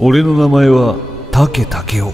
俺の名前は竹武雄。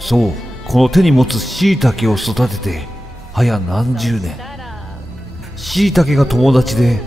そうこの手に持つ椎茸を育てて早何十年。椎茸が友達で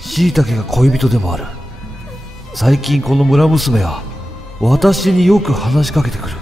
椎茸が恋人でもある。最近この村娘は私によく話しかけてくる。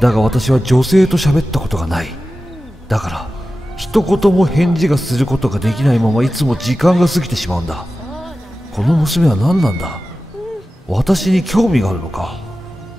だが私は女性と喋ったことがない。だから一言も返事がすることができないままいつも時間が過ぎてしまうんだ。この娘は何なんだ？私に興味があるのか。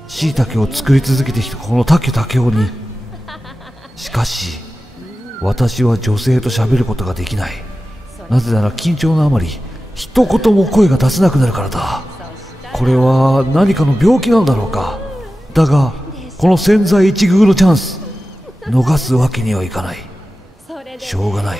椎茸を作り続けてきたこの竹武雄に。しかし私は女性と喋ることができない。なぜなら緊張のあまり一言も声が出せなくなるからだ。これは何かの病気なんだろうか。だがこの千載一遇のチャンス逃すわけにはいかない。しょうがない。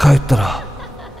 帰ったら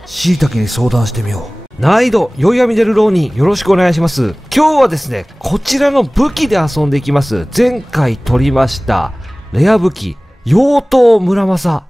椎茸に相談してみよう。難易度、宵闇出る浪人、よろしくお願いします。今日はですね、こちらの武器で遊んでいきます。前回取りました、レア武器、妖刀村正。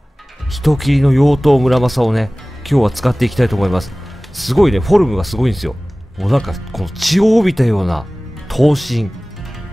人斬りの妖刀村正をね、今日は使っていきたいと思います。すごいね、フォルムがすごいんですよ。もうなんか、この血を帯びたような頭身。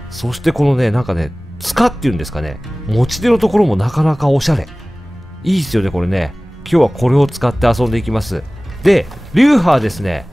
そしてこのね、なんかね、塚っていうんですかね、持ち手のところもなかなかおしゃれ。いいっすよね、これね。今日はこれを使って遊んでいきます。で、流派ですね、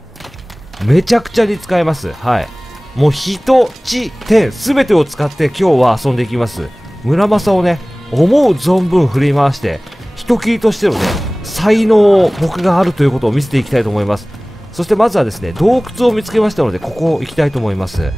めちゃくちゃに使えます。はい。もう人、地、天、すべてを使って今日は遊んでいきます。村正をね、思う存分振り回して、人斬りとしてのね、才能を僕があるということを見せていきたいと思います。そしてまずはですね、洞窟を見つけましたので、ここ行きたいと思います。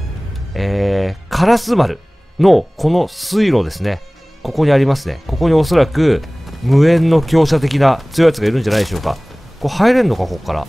えー、カラス丸のこの水路ですね。ここにありますね。ここにおそらく、無縁の強者的な強いやつがいるんじゃないでしょうか。これ入れんのか、ここから。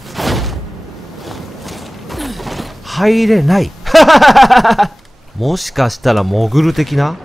入れない。もしかしたら潜る的な？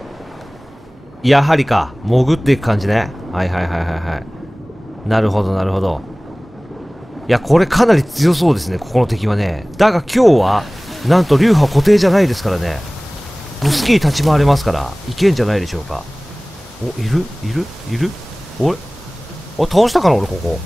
やはりか。潜っていく感じね。はいはいはいはいはい。なるほどなるほど。いや、これかなり強そうですね、ここの敵はね。だが今日は、なんと流派固定じゃないですからね。もう好きに立ち回れますから、いけんじゃないでしょうか。お、いる？いる？いる？俺お、倒したかな俺ここ。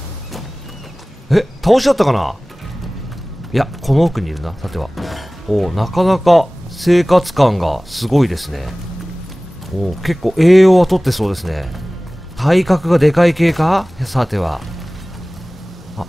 え、倒しちゃったかな？いや、この奥にいるな、さては。おおなかなか生活感がすごいですね。おお結構栄養は取ってそうですね。体格がでかい系か？さては。あ、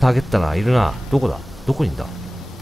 ターゲットな、いるな。どこだ？どこにいんだ？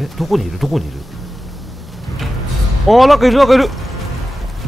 え、どこにいる？どこにいる？あー、なんかいるなんかいる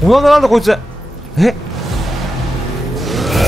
おなんだなんだこいつえ？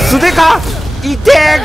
素手か？い。てー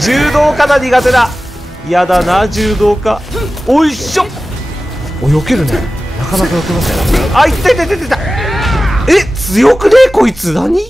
柔道家だ苦手だ。やだな柔道家。おいしょ。お避けるね。なかなか避けますねあいったいったいったい。ったえ強くねこいつ。何？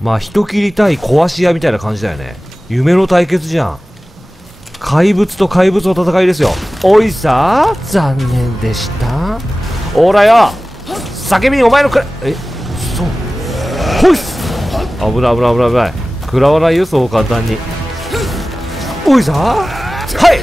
まあ人切り対壊し屋みたいな感じだよね。夢の対決じゃん。怪物と怪物の戦いですよ。おいさ残念でした。おらよ。叫びにお前のくらえそうほいっす。危ない危ない危ない危ない。食らわないよそう簡単に。おいさはい。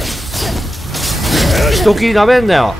人切りなめんなよ。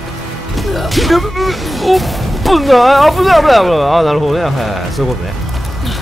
お危ない危ない危ない危ないあなるほどねはいはいそういうことね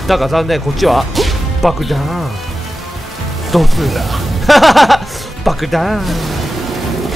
だから残念こっちは爆弾どうするんだ爆弾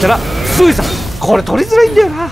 たらスイさんこれ取りづらいんだよな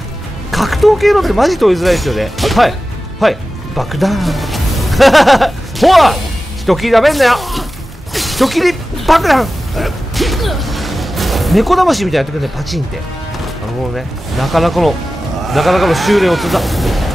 格闘系のってマジ取りづらいですよねはいはい爆弾ほら人切りなめんなよ。人切り爆弾。猫魂みたいなやってくるねパチンって。なるほどねなかなかのなかなかの修練を積んだ。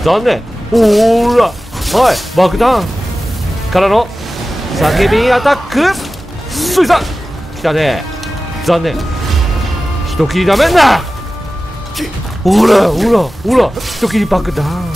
残念。ほら。はい爆弾からの叫びアタック。スイさん。来たね。残念。人切りなめんな。ほらほらほら。人切り爆弾。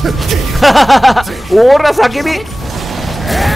ほら叫び。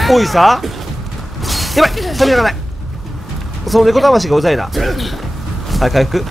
おいさ。やばいスタミナがない。その猫魂がうざいな。はい回復。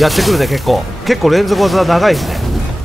やってくるね結構。結構連続技長いですね。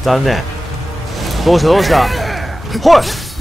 残念。どうしたどうした。はい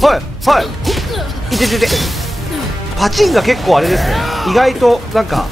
はいはい。いててて。パチンが結構あれですね。意外となんか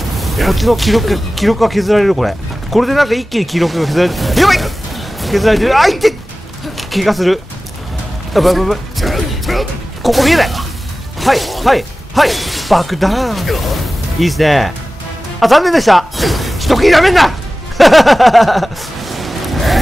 こっちの記録記録が削られるこれ。これでなんか一気に記録が削られる。やばい。削られてる。あいって。怪我する。やばいやばいやば。いここ見えない。はいはいはい。爆弾。いいですね。あ残念でした。人気なめんな。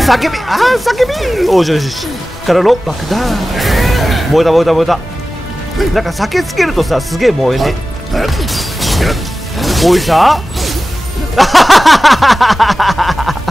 叫びああ叫び。おいしよしよしからの爆弾。燃えた燃えた燃えた。なんか酒つけるとさすげえ燃えねおいさ。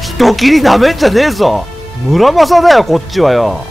人切りなめんじゃねえぞ。村正だよこっちはよ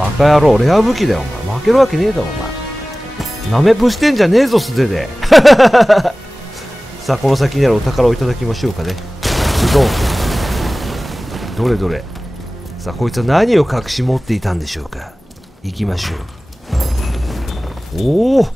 バカ野郎レア武器だよお前。負けるわけねえだろお前。なめぶしてんじゃねえぞ素手で。さあこの先にあるお宝をいただきましょうかね。ズドンどれどれ。さあこいつは何を隠し持っていたんでしょうか。行きましょう。おお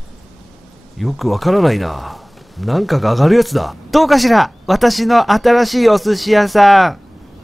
よくわからないな。なんかが上がるやつだ。どうかしら。私の新しいお寿司屋さん。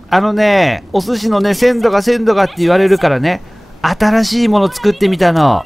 あのね、お寿司のね、鮮度が鮮度がって言われるからね、新しいもの作ってみたの。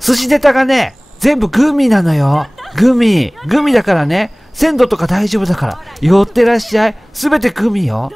寿司ネタがね、全部グミなのよ。グミ。グミだからね、鮮度とか大丈夫だから。寄ってらっしゃい。すべてグミよ。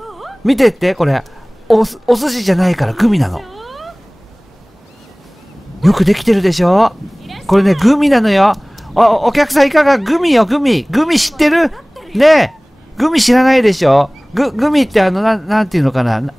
見てって、これ。お、お寿司じゃないからグミなの。よくできてるでしょ？これね、グミなのよ。お、お客さんいかが？グミよ、グミ。グミ知ってる？ねえ。グミ知らないでしょ？グ、グミってあの、なん、なんていうのかな。な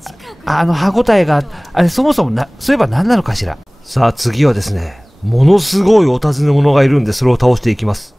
あの、歯ごたえが、あれ、そもそもな、そういえば何なのかしら。さあ次はですねものすごいお尋ね者がいるんでそれを倒していきます。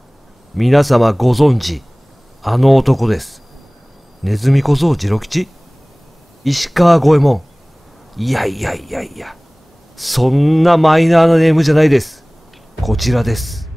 皆様ご存知あの男です。ネズミ小僧次郎吉？石川五右衛門。いやいやいやいやそんなマイナーなネームじゃないです。こちらです。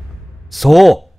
そ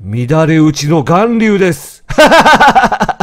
う乱れ打ちの巌流です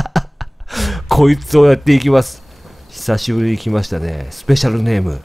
こいつをやっていきます。久しぶりに来ましたね。スペシャルネーム。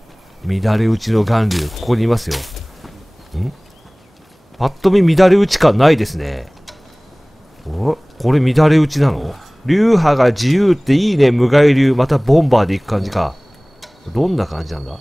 乱れ打ちの巌流。ここにいますよ。ん？パッと見乱れ打ち感ないですね。お？これ乱れ打ちなの？流派が自由っていいね。無害流。またボンバーでいく感じか。どんな感じなんだ？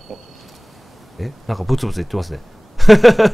え？なんかブツブツ言ってますね。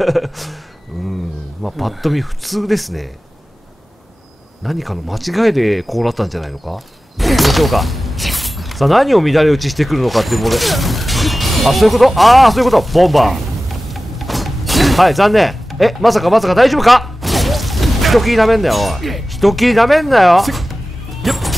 うん。まあパッと見普通ですね。何かの間違いでこうなったんじゃないのか？行きましょうか。さあ何を乱れ打ちしてくるのかっていうもの。あそういうこと？ああそういうこと。ボンバー。はい残念。えまさかまさか大丈夫か？人切りなめんなよおい。人切りなめんなよ。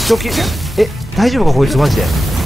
人切りえ大丈夫かこいつマジで？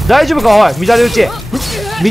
大丈夫かおい乱れ打ち。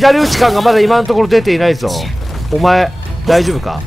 乱れ打ち感がまだ今のところ出ていないぞ。お前大丈夫か？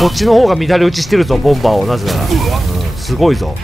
こっちの方が乱れ打ちしてるぞボンバーを。なぜなら、うん、すごいぞ。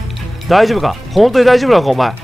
大丈夫か？本当に大丈夫なのかお前？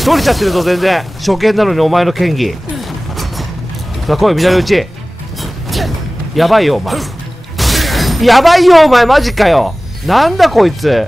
で取れちゃってるぞ全然。初見なのにお前の剣技さあ来い乱れ打ち。やばいよお前。やばいよお前マジかよ。なんだこいつ。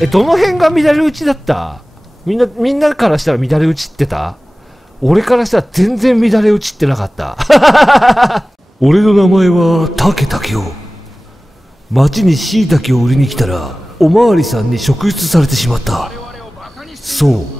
えどの辺が乱れ打ちだった？みんなみんなからしたら乱れ打ちってた？俺からしたら全然乱れ打ちってなかった。俺の名前は竹竹雄。町に椎茸を売りに来たらおまわりさんに職質されてしまった。そう。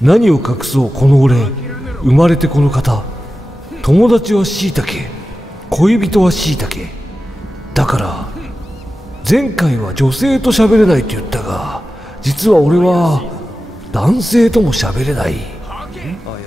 何を隠そうこの俺生まれてこの方。友達は椎茸恋人は椎茸。だから前回は女性と喋れないって言ったが実は俺は男性とも喋れない。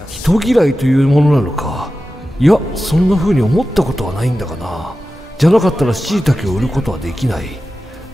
人嫌いというものなのか。いやそんな風に思ったことはないんだがな。じゃなかったら椎茸を売ることはできない。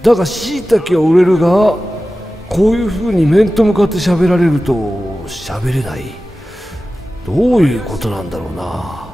だが椎茸を売れるがこういう風に面と向かって喋られると喋れない。どういうことなんだろうな。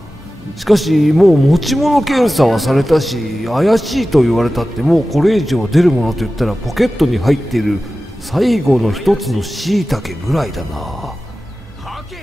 しかしもう持ち物検査はされたし怪しいと言われたってもうこれ以上出るものと言ったらポケットに入っている最後の一つの椎茸ぐらいだな。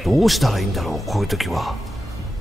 どうしたらいいんだろうこういう時は。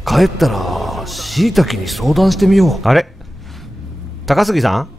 帰ったら椎茸に相談してみよう。あれ？高杉さん？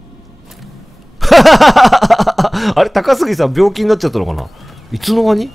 あれ高杉さん病気になっちゃったのかな？いつの間に？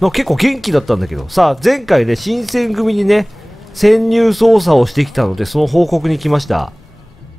なんか結構元気だったんだけどさあ前回ね新選組にね潜入捜査をしてきたのでその報告に来ました。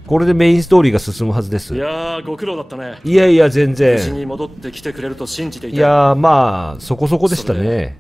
これでメインストーリーが進むはずです。いやーご苦労だったね。いやいや全然。無事に戻ってきてくれると信じていた。いやーまあそこそこでしたね。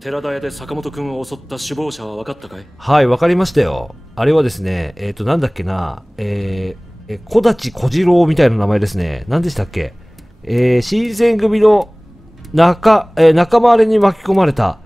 寺田屋で坂本君を襲った首謀者は分かったかい？はいわかりましたよ。あれはですねえっ、となんだっけな。えー、え小立小次郎みたいな名前ですね。何でしたっけ？えー、新選組の仲、えー仲間割れに巻き込まれた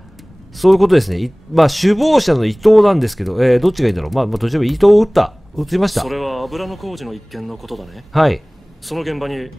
そういうことですね。いまあ、首謀者の伊藤なんですけど、えー、どっちがいいんだろう。まあ、まあ、どっちでも伊藤を撃った。撃ちましたそ。れは油の工事の一件のことだねはい。その現場に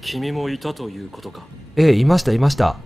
君もいたということかええいましたいました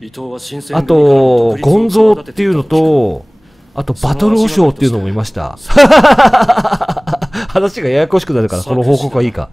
伊藤は新選あとゴンゾーっていうのとあとバトルオショーっていうのもいました 話がややこしくなるからこの報告はいいか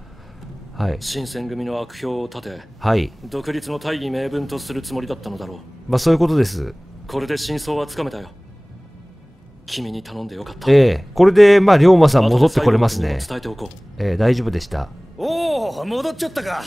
はい。新選組の悪評を立てはい。独立の大義名分とするつもりだったのだろう。まあそういうことです。これで真相はつかめたよ。君に頼んでよかった。ええ。これでまあ龍馬さん戻ってこれますね。伝えておこええ大丈夫でした。おお戻っちゃったか。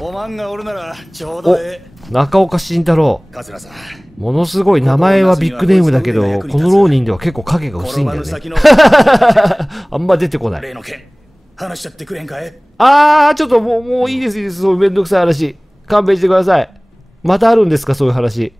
おまんがおるならちょうどおえ中岡慎太郎。え桂さん。ものすごい名前はビッグネームだけどこの浪人では結構影が薄いんだよね。あんま出てこない。例の件話しちゃってくれんかい？あーちょっともうもういいですいいです。そういうめんどくさい話。勘弁してください。またあるんですかそういう話。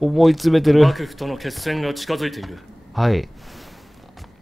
思い詰めてうる。幕府との決戦が近づいている。はい。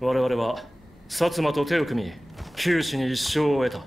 我々は薩摩と手を組み九死に一生を得た。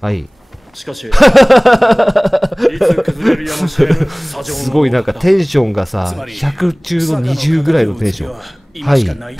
はいしかし。いつ崩れるやもしれぬ砂上のすごいなんかテンションがさつまり100中の20ぐらいのテンション。今しかない、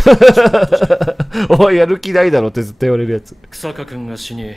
おいやる気ないだろってずっと言われるやつ。草加君が死に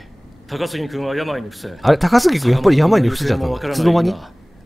高杉君は病に伏せ。あれ高杉君やっぱり病に伏せちゃったの？いつの間に？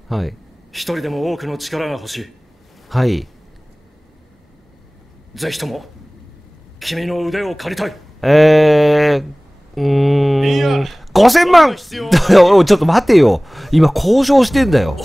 はい。一人でも多くの力が欲しい。はい。ぜひとも君の腕を借りたい。えー、うーん、5000万ちょっと待てよ。今交渉してんだよ。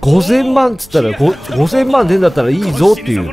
5000万っつったら、ご5000万出んだったらいいぞっていう。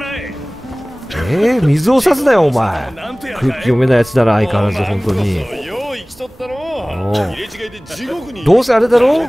えー、水を差すなよ、お前。空気読めないやつだな、相変わらず、本当に。どうせあれだろ？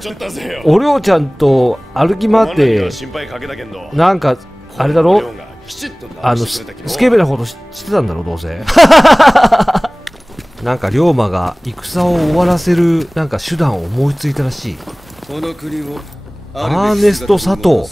おりょうちゃんと歩き回って、なんか、あれだろ？あの、ススケベなことししてたんだろ、どうせ。なんか、龍馬が戦を終わらせる、なんか手段を思いついたらしい。この国をアーネスト佐藤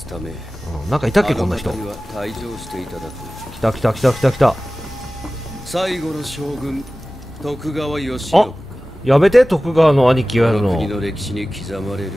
うん、なんかいたっけ、こんな人来た来た来た来た来た。最後の将軍徳川義信やめて、徳川の兄貴をやるの。国の歴史に刻まれる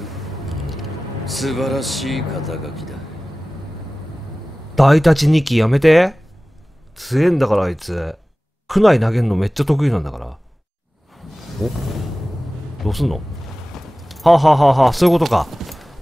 素晴らしい肩書きだ大立ち2期やめて。強えんだから、あいつ。区内投げんのめっちゃ得意なんだから。お？どうすんの？はあ、はあはあはあ、そういうことか。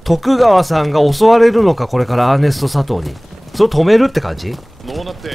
徳川さんが襲われるのか、これからアーネスト佐藤に。それ止めるって感じ？のうなって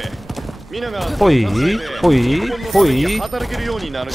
皆がほいほいほい。ジ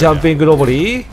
ャンピングロボリー？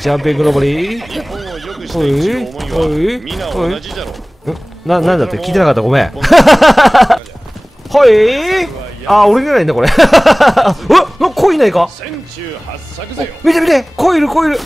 ジャンピングロボリー？日本を良くしたい一の思い。は皆同じじゃろ。な、なんだって？聞いてなかった？ごめん。ほいあ、俺じゃないんだこれ。うわ、コイないか。見て見てコイいるコイいる。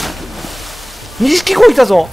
錦鯉いたぞ。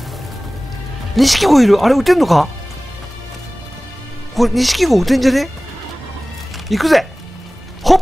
錦鯉いる。あれ撃てんのか。これ錦鯉撃てんじゃね。行くぜ。ほっ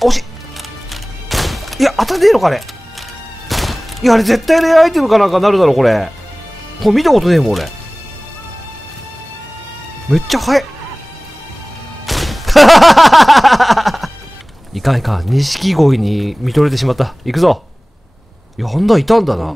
惜しい。いや当たんねえのかあれいやあれ絶対レアアイテムかなんかなるだろこれ。これ見たことねえもん俺。めっちゃ速い。いかんいかん。錦鯉に見とれてしまった。行くぞ。いやあんないたんだな。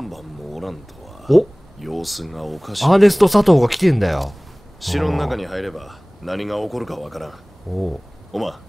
お様子がおかしい。アーネスト佐藤が来てんだよ。城の中に入れば何が起こるかわからん。おう。おま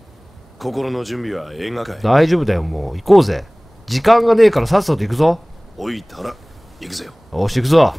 心の準備は映画かい？大丈夫だよもう。行こうぜ。時間がねえからさっさと行くぞ。置いたら行くぜよ。よし行くぞ。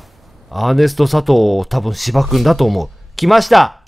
アーネスト佐藤多分芝君だと思う。来ました。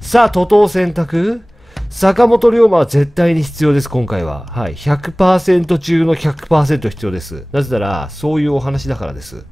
さあ徒党選択坂本龍馬は絶対に必要です今回は。はい。100%中の100%必要です。なぜならそういうお話だからです。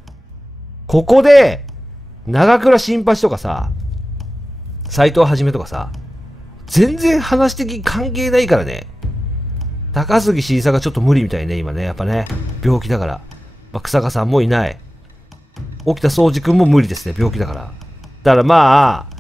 ここで長倉新八とかさ斎藤はじめとかさ全然話的に関係ないからね。高杉晋作がちょっと無理みたいね今ね。やっぱね。病気だから、まあ、草加さんもいない。沖田総司君も無理ですね病気だから。だからまあ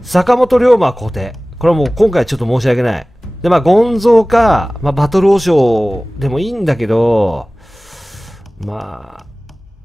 坂本龍馬は固定これはもう今回はちょっと申し訳ないでまあゴンゾーか、まあ、バトル王将でもいいんだけどまあ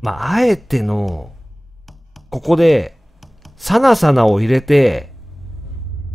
まああえてのここでサナサナを入れて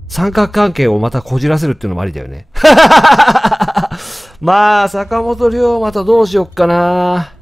三角関係をまたこじらせるっていうのもありだよね まあ坂本龍馬とどうしよっかな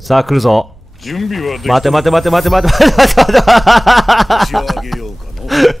さあ来るぞ準備はで待て待て待て待て待て待て待て待てき上げようかの待て待て待て待て待て待て待て待て待て待て待てまあいいやちょっと待って待て待てちょっと待って待て待ってゴンゾーはちょっと待ってゴンゾー電話するわちょっと待って電話してみるあ、皆さん、ゴンゾはですね、今日腹痛でですね、えー、まあ、あの、トイレから出ないらしいです。なので、代わりに来てくれたのがこの西郷さんと。うん。めちゃくちゃ目立つな、これ。めちゃんこ目立つけど、まあいいやいいやいいや。なんか肉壁要員として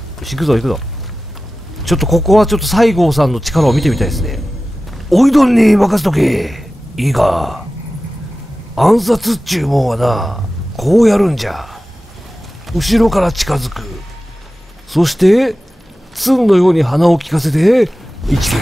し、行くぞ行くぞ。ちょっとここはちょっと西郷さんの力を見てみたいですね。おいどんに任せとけいいか暗殺っちゅうもんはなこうやるんじゃ後ろから近づくそしてツンのように鼻を利かせて一撃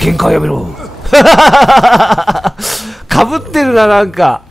喧嘩やめろかぶってるな、なんか。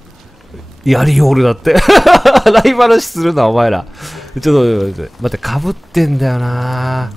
やりよるだって。ライバル視するな、お前ら。ちょっと、待って、かぶってんだよな。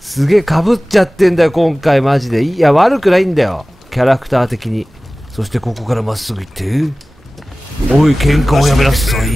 すげえかぶっちゃってんだよ、今回、マジで。いや、悪くないんだよ。キャラクター的に。そしてここからまっすぐ行って。おい喧嘩をやめなさい。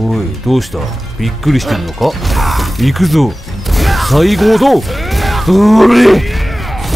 おいどうした？びっくりしてるのか？行くぞ。西郷どうそれ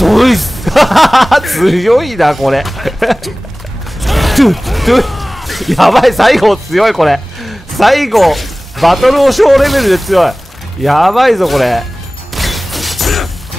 そいっす 強いな、これ。トゥトゥやばい、最後強い、これ。最後、バトルオショーレベルで強い。やばいぞ、これ。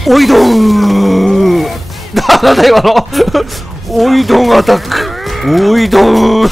おいどんななんだ今のおいどんアタックおいどん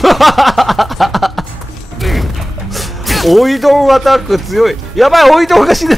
おいどんアタック強い。やばい、おいどんが死ぬ。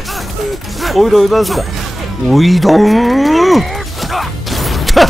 おいどんうなすんだ。おいどん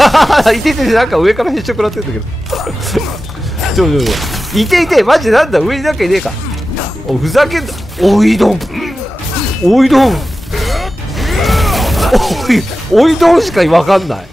いていててなんか上からへっちょくらってんだけど。ちょちょちょ。いていてマジでなんだ？上になんかいねえか。おふざけんな。おいどん。おいどん。おいおいどんしかわかんない。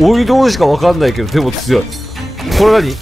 おいどんしかわかんないけどでも強い。これ何？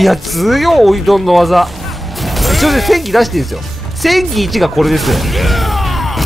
いや強いおいどんの技。一応で戦技出してるんですよ。戦技1がこれですよ。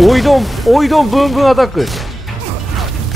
おいどんおいどんブンブンアタック。ですよ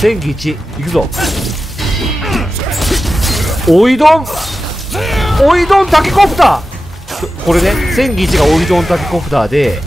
戦技1いくぞ。おいどん。おいどんタケコプター。これね戦技1がおいどんタケコプターで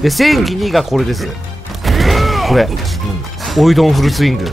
で戦技2がこれです。これ、うん、おいどんフルスイング。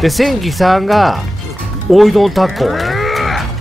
で戦技3がおいどんタッコ。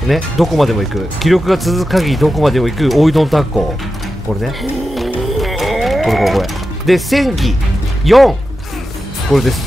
ねどこまでも行く。気力が続く限りどこまでも行くおいどんタッコ。これね。これこれこれ。で戦技4これです。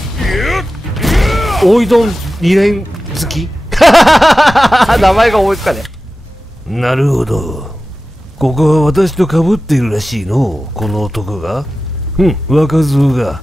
おいどん2連好き？名前が思いつかねなるほど。ここは私と被っているらしいのこの男が。うん。若造が。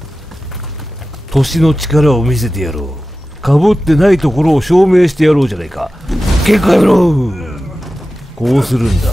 年の力を見せてやろう。被ってないところを証明してやろうじゃないか。結果やめろこうするんだ。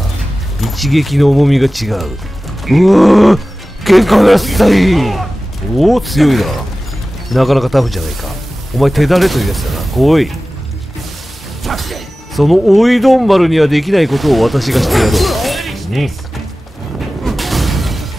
一撃の重みが違う。うわ喧嘩なさい。おお強いな。なかなかタフじゃないかお前手だれというやつだな。来い。そのおいどん丸にはできないことを私がしてやろう。うん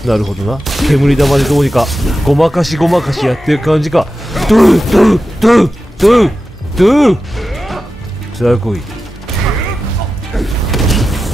なるほどな。煙玉でどうにかごまかしごまかしやってる感じか。ドゥドゥドゥドゥドゥ。さあ来い。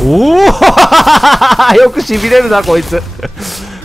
おお よくしびれるなこいつ。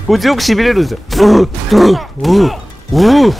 こいつよくしびれるんですよ。おおお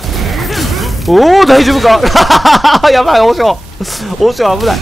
おお大丈夫か？やばい王将。王将危ない。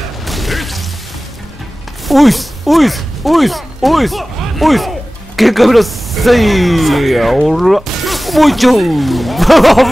おいっすおいっすおいっすおいっすおいっす。結果見なさいやおら。もう一丁。危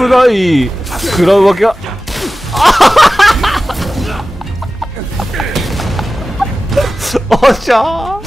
ない。食らうわけ。は おっしゃー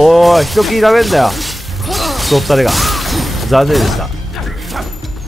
おい人気なめんだよ。太ったれが。残念でした。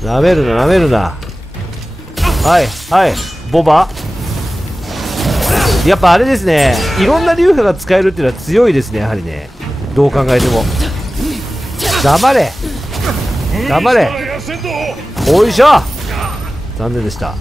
なめるななめるなはいはい。ボバ。やっぱあれですね。いろんな流派が使えるっていうのは強いですねやはりね。どう考えても。黙れ。黙れ。おいしょ。残念でした。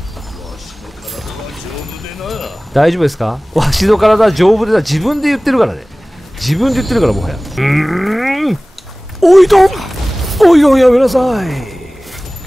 大丈夫ですか？わしの体は丈夫でな自分で言ってるからね。自分で言ってるからもはや。うーん。おいどん。おいどんやめなさい。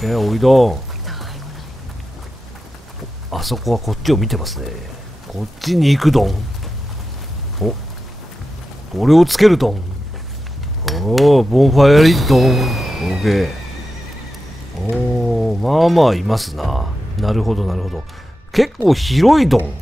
えおいどんあそこはこっちを見てますね。こっちに行くどん。お俺をつけるどん。おおボンファイアリッドン。オーケー。おおまあまあいますな。なるほどなるほど。結構広いドン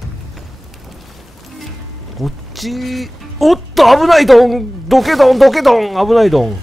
こっちおっと危ないドンどけドンどけドン。危ないドン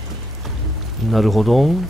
なるほどん。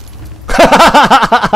ははは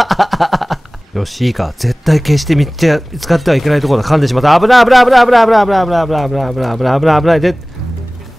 ははよしいいか。絶対決してめっちゃ使ってはいけないところだ。噛んでしまった。危ない危ない危ない危ない危ない危ない危ない危ない危ない危ない危ない。危ない危ないで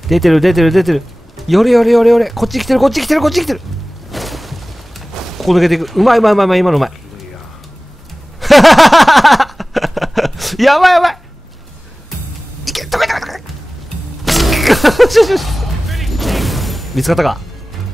出てる出てる出てる。よれよれよれよれ。こっち来てるこっち来てるこっち来てる。ここ抜けていく。うまいうまいうまいうまい今のうまい。やばいやばい。いけ止めた止めた見つかったか？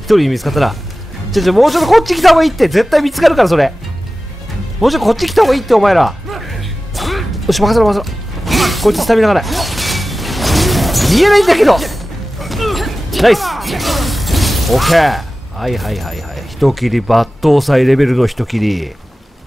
一人見つかったな。ちょちょもうちょっとこっち来た方がいいって。絶対見つかるからそれ。もうちょっとこっち来た方がいいってお前ら。よし任せろ任せろ。こいつスタミナがない。見えないんだけど。ナイス。オッケー。はいはいはいはい。人切り抜刀祭レベルの人切り。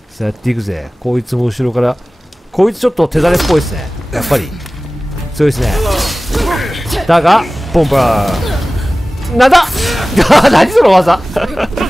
さあやっていくぜ。こいつも後ろから。こいつちょっと手だれっぽいですね。やっぱり。強いですね。だがポンパーなんだ。何その技。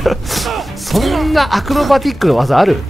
そんなアクロバティックな技ある？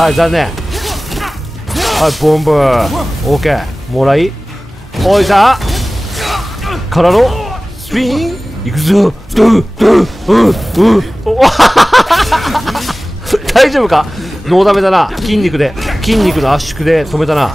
はい残念。はいボンブー。オーケーもらい。おいさからの。スピン。いくぞ。ドゥドゥうんうんお大丈夫か？ノーダメだな。筋肉で。筋肉の圧縮で止めたな。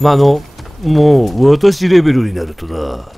まああのもう私レベルになるとな。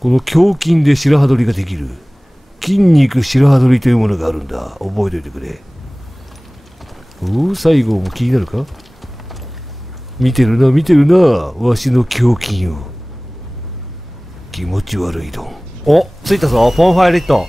この胸筋で白羽取りができる。筋肉白羽取りというものがあるんだ。覚えておいてくれ。おお最後も気になるか？見てるな見てるなわしの胸筋を。気持ち悪いどん。お着いたぞポンファイリット。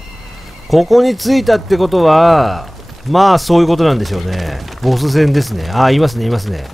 ここに着いたってことはまあそういうことなんでしょうね。ボス戦ですね。ああいますねいますね。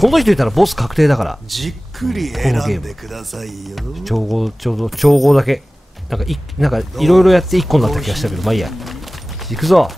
この人いたらボス確定だから。じっくり選んでくださいよ。調合ちょうど調合だけ。なんかいなんかいろいろやって1個になった気がしたけどまあいいや。行くぞ。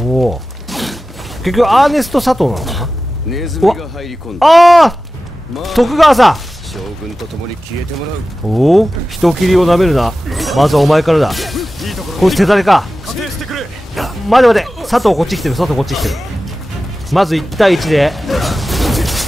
おお結局アーネスト佐藤なのかな？ネズミが入り込んだ。ああまあ。徳川さん。将軍と共に消えてもらう。おお人切りをなめるな。まずはお前からだ。こいつ手だれか。待て待て。佐藤こっち来てる。佐藤こっち来てる。まず1対1で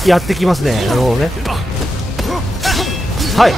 やってきますね。なるほどね。はい。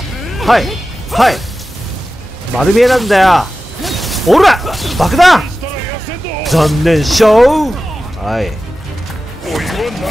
はい。はい。丸見えなんだよ。おら爆弾！残念。勝はい。危ない。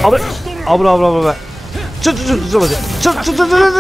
危ない危ない危ない。ちょちょちょちょっと待って。ちょちょちょちょちょちょちょ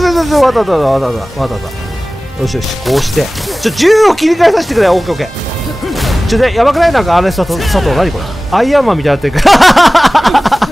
ちょちょちょわたわたわたわたわたわたよしよしこうしてちょ銃を切り替えさせてくれオッケーオッケーちょねやばくないなんかあれ佐藤佐藤何これアイアンマンみたいになってるから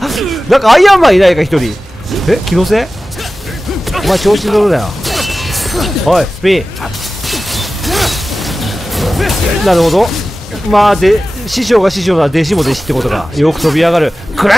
なんかアイアンマンいないか一人え気のせいお前調子に乗るなよおいスピンなるほどまあで師匠が師匠なら弟子も弟子ってことかよく飛び上がる。くれ!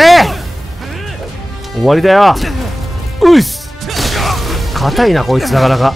終わりだよ。うっす!硬いなこいつなかなか。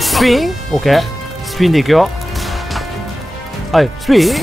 スピン?オッケー。スピンでいくよ。はいスピン。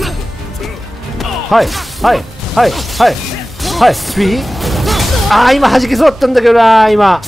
はいはいはいはいはいスピン。ああ今弾けそうだったんだけどな今。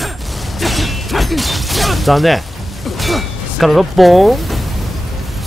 残念。からのボーン。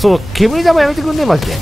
その煙玉やめてくんねマジで。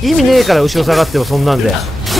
意味ねえから後ろ下がってもそんなんで。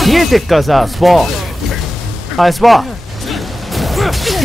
見えてっからさスポー。はいスポー。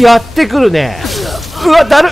やってくるね。うわだる。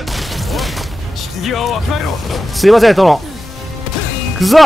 すいません殿。くぞ。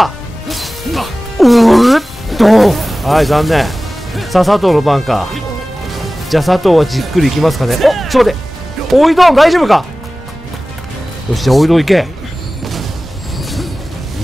うっと。はい残念。さあ佐藤の番か。じゃあ佐藤はじっくりいきますかね。おちょっと待って。おいどん大丈夫か？よしじゃあおいどんいけ。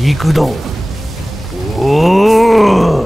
行くどんお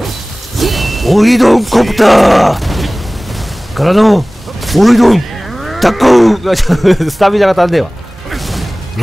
おおいどんコプター。からのおいどんタッコスタミナが足んねえわ。うう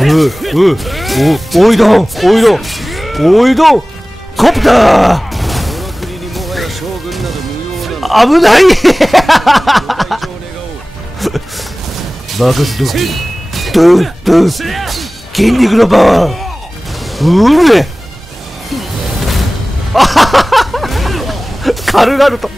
うおおいどんおいどんおいどんコプター。危ない。大将願おう任せとけドンドン。筋肉のパワーうめあははは軽々と。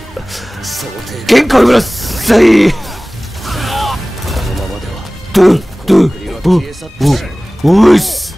限界をらっさい。ドンドン国が消え去ってしまうおおいっす。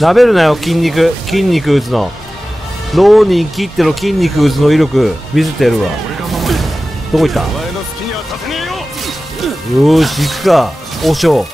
なめるなよ筋肉。筋肉打つの。浪人切っての筋肉打つの威力。見せてやるわ。どこ行った？よーし行くか。王将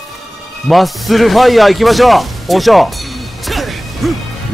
マッスルファイヤー行きましょう。王将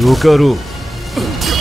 よかろう。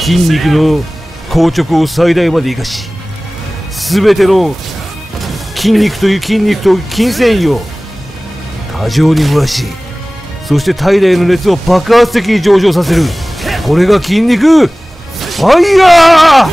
筋肉の硬直を最大まで生かし全ての筋肉という筋肉と筋繊維を過剰に燃やしそして体内の熱を爆発的に上昇させるこれが筋肉。ファイヤー！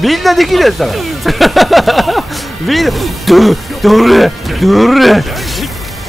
みんなできるやつだから。みんなどれどれ？どれ？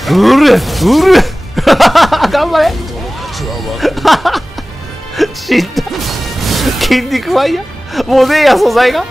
どれどれ。頑張れ。死んだ筋肉ファイヤーもうねえや素材が。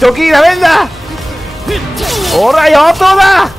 一切りダメんだほら妖刀だ。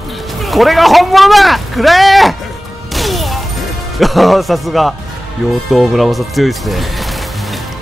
これが本物だ。くれ。ーさすが。妖刀村正強いですね。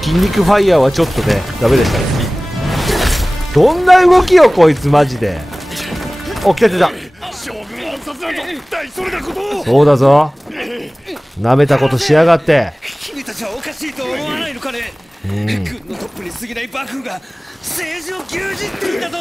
筋肉ファイヤーはちょっとねダメでしたね。どんな動きよこいつマジで。お来た来た。そうだぞ。なめたことしやがって。君たちはおかしいと思わないのかね、軍のトップに過ぎない幕府が。政治を牛耳っていんだぞ。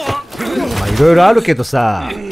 まあいろいろあるけどさ。この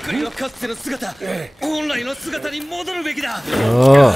国のかつての姿。本来の姿に戻るべきだ。う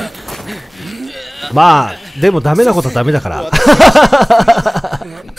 ん。まあでもダメなことはダメだから。こ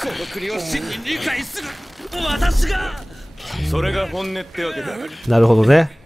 の国を真に理解する。私が。それが本音ってわけだなるほどね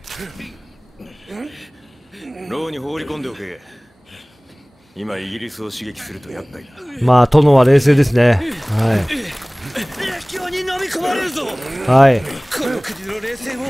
牢に放り込んでおけ。今イギリスを刺激すると厄介だ。まあ殿は冷静ですね。は列強に飲み込まれるぞ。いはい。この国の冷戦を。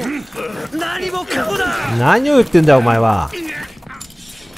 何もかもだ。何を言ってんだよお前は。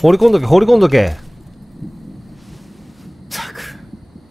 放り込んどけ放り込んどけ。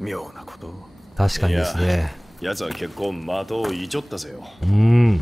妙なことを。確かにですね。奴は結構的をいちょったぜよ。うん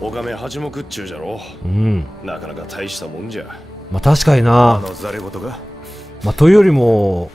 おかめ八目っちゅうじゃろ。うん。なかなか大したもんじゃ。まあ確かにあなのざれ言が。まあというよりも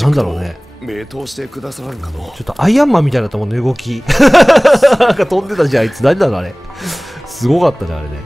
なんだろうね。名答してくださらんかとちょっとアイアンマンみたいだったもんね動き。なんか飛んでたじゃんあいつ。何だろうあれ。すごかったじゃんあれね。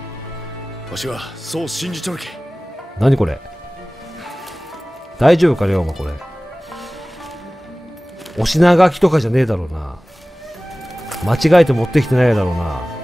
わしはそう信じちょるけ何これ。大丈夫か龍馬これ。お品書きとかじゃねえだろうな。間違えて持ってきてないだろうな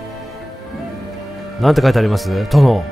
なんて書いてあります？殿。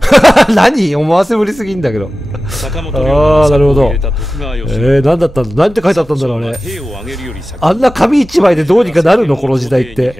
何思わせぶりすぎんだけど。あーなるほど。えー、何だったんだ？何て書いてあったんだろうねあんな紙一枚でどうにかなるの？この時代って。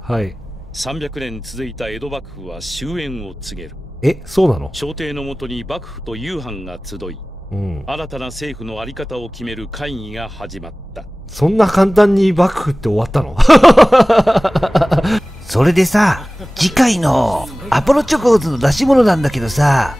はい。300年続いた江戸幕府は終焉を告げる。えそうなの？朝廷のもとに幕府と夕飯が集いうん。新たな政府の在り方を決める会議が始まった。そんな簡単に幕府って終わったの？それでさ、次回のアポロチョコーズの出し物なんだけどさ、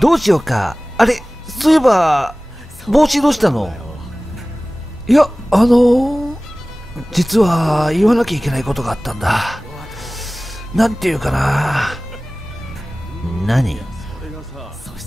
どうしようか？あれ、そういえば、帽子どうしたの？いやあのー、実は言わなきゃいけないことがあったんだ。なんていうかな。何？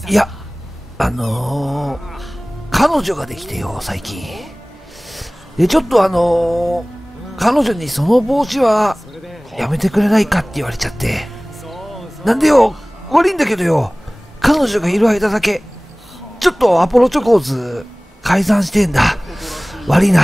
いやあのー、彼女ができてよ最近。でちょっとあのー、彼女にその帽子はやめてくれないかって言われちゃって。なんでよ悪いんだけどよ。彼女がいる間だけちょっとアポロチョコーズ解散してんだ。悪いな。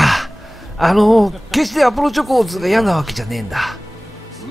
あのー、決してアポロチョコーズが嫌なわけじゃねえんだ。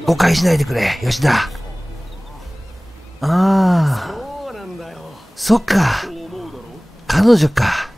誤解しないでくれ吉田。ああそっか。彼女か。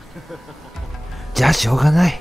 じゃあしょうがない。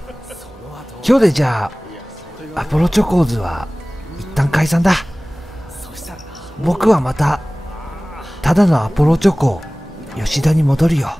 今日でじゃあアポロチョコーズは一旦解散だ。僕はまたただのアポロチョコ吉田に戻るよ。